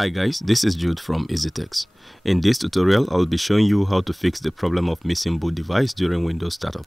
Hi guys, this is Jude from EasyTechs. In this tutorial, I'll be showing you how to fix the problem of missing boot device during Windows startup.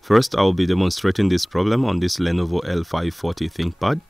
First, I'll be demonstrating this problem on this Lenovo L540 ThinkPad.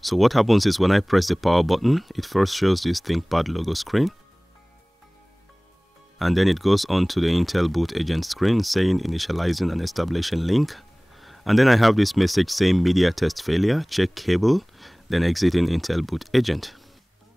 So what happens is when I press the power button, it first shows this ThinkPad logo screen. And then it goes on to the Intel boot agent screen saying initializing and establishing link. And then I have this message saying media test failure, check cable, then exiting Intel boot agent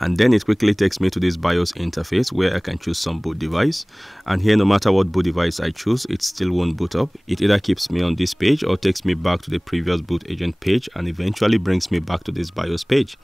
and then it quickly takes me to this BIOS interface where I can choose some boot device. And here no matter what boot device I choose it still won't boot up. It either keeps me on this page or takes me back to the previous boot agent page and eventually brings me back to this BIOS page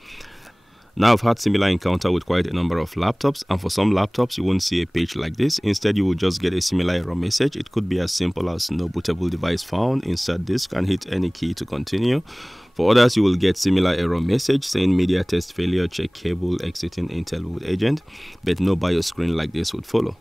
now I've had similar encounter with quite a number of laptops and for some laptops you won't see a page like this. Instead you will just get a similar error message. It could be as simple as no bootable device found, insert disk and hit any key to continue. For others you will get similar error message saying media test failure, check cable, exiting Intel boot agent, but no BIOS screen like this would follow.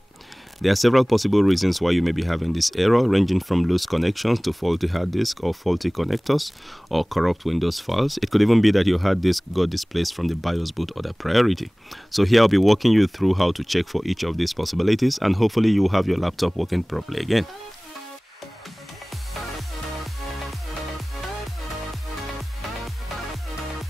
There are several possible reasons why you may be having this error, ranging from loose connections to faulty hard disk or faulty connectors or corrupt Windows files. It could even be that your hard disk got displaced from the BIOS boot order priority. So here I'll be walking you through how to check for each of these possibilities and hopefully you will have your laptop working properly again.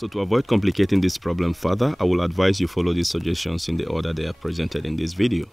So to avoid complicating this problem further, I will advise you follow these suggestions in the order they are presented in this video.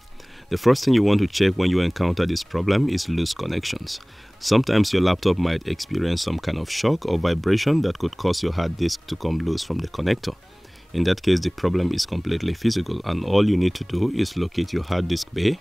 The first thing you want to check when you encounter this problem is loose connections. Sometimes your laptop might experience some kind of shock or vibration that could cause your hard disk to come loose from the connector. In that case, the problem is completely physical and all you need to do is locate your hard disk bay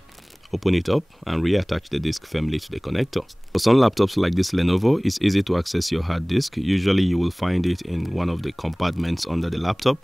open it up and reattach the disk firmly to the connector. For some laptops like this Lenovo, it's easy to access your hard disk. Usually you will find it in one of the compartments under the laptop.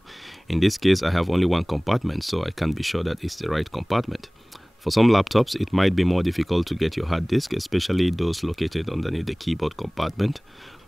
In this case, I have only one compartment, so I can't be sure that it's the right compartment. For some laptops, it might be more difficult to get your hard disk, especially those located underneath the keyboard compartment.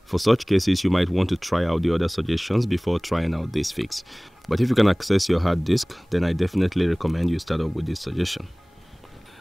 For such cases, you might want to try out the other suggestions before trying out this fix. But if you can access your hard disk, then I definitely recommend you start off with this suggestion.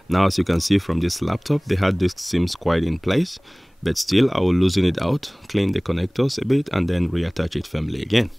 Now as you can see from this laptop, the hard disk seems quite in place, but still I will loosen it out, clean the connectors a bit and then reattach it firmly again.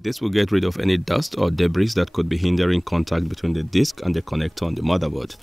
This will get rid of any dust or debris that could be hindering contact between the disk and the connector on the motherboard.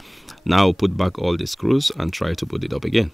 Now put back all the screws and try to put it up again.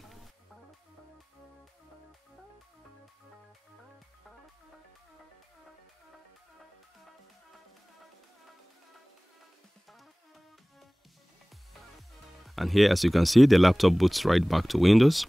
And here as you can see the laptop boots right back to Windows.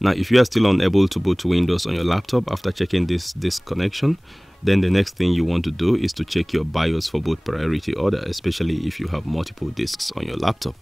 Now if you are still unable to boot Windows on your laptop after checking this this connection then the next thing you want to do is to check your BIOS for boot priority order especially if you have multiple disks on your laptop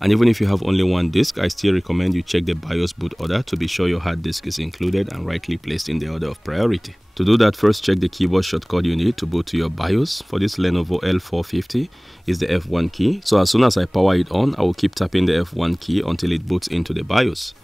and even if you have only one disk, I still recommend you check the BIOS boot order to be sure your hard disk is included and rightly placed in the order of priority. To do that, first check the keyboard shortcut you need to boot to your BIOS. For this Lenovo L450 is the F1 key. So as soon as I power it on, I will keep tapping the F1 key until it boots into the BIOS.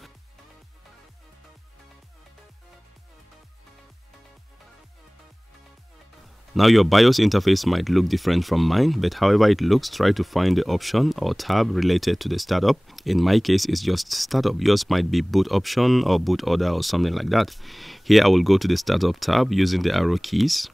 Now your BIOS interface might look different from mine, but however it looks, try to find the option or tab related to the startup. In my case, it's just startup. Yours might be boot option or boot order or something like that. Here I will go to the startup tab using the arrow keys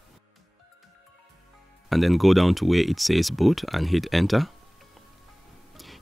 and then go down to where it says boot and hit enter.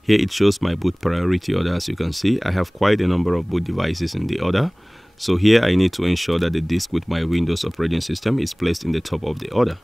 Here it shows my boot priority order as you can see. I have quite a number of boot devices in the order. So here I need to ensure that the disk with my Windows operating system is placed in the top of the order.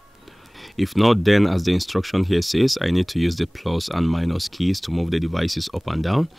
If not, then as the instruction here says, I need to use the plus and minus keys to move the devices up and down.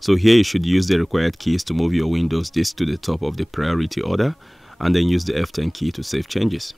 So here you should use the required keys to move your Windows disk to the top of the priority order and then use the F10 key to save changes.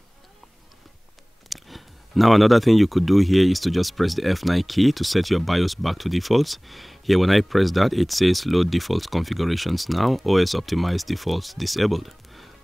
Now another thing you could do here is to just press the F9 key to set your BIOS back to defaults. Here when I press that it says load default configurations now OS optimized defaults disabled.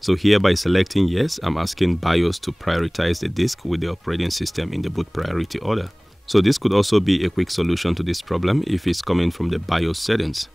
So here by selecting yes I'm asking BIOS to prioritize the disk with the operating system in the boot priority order. So this could also be a quick solution to this problem if it's coming from the BIOS settings.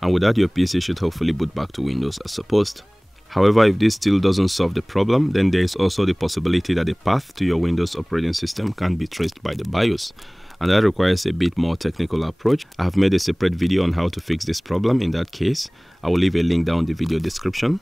And with that your PC should hopefully boot back to Windows as supposed. However, if this still doesn't solve the problem, then there is also the possibility that the path to your Windows operating system can be traced by the BIOS. And that requires a bit more technical approach. I have made a separate video on how to fix this problem in that case. I will leave a link down the video description.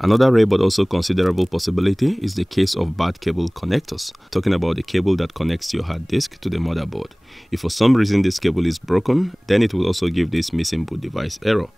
Another rare but also considerable possibility is the case of bad cable connectors, talking about the cable that connects your hard disk to the motherboard. If for some reason this cable is broken, then it will also give this missing boot device error.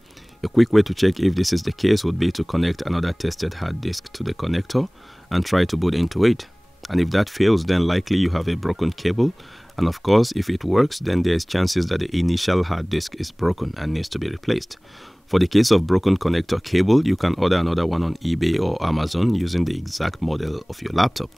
A quick way to check if this is the case would be to connect another tested hard disk to the connector and try to boot into it. And if that fails, then likely you have a broken cable. And of course, if it works, then there's chances that the initial hard disk is broken and needs to be replaced. For the case of broken connector cable, you can order another one on eBay or Amazon using the exact model of your laptop.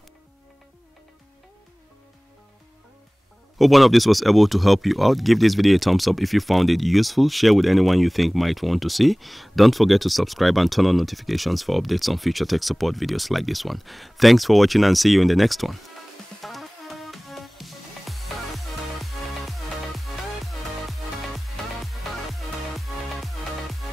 Hope one of this was able to help you out. Give this video a thumbs up if you found it useful. Share with anyone you think might want to see. Don't forget to subscribe and turn on notifications for updates on future tech support videos like this one. Thanks for watching and see you in the next one.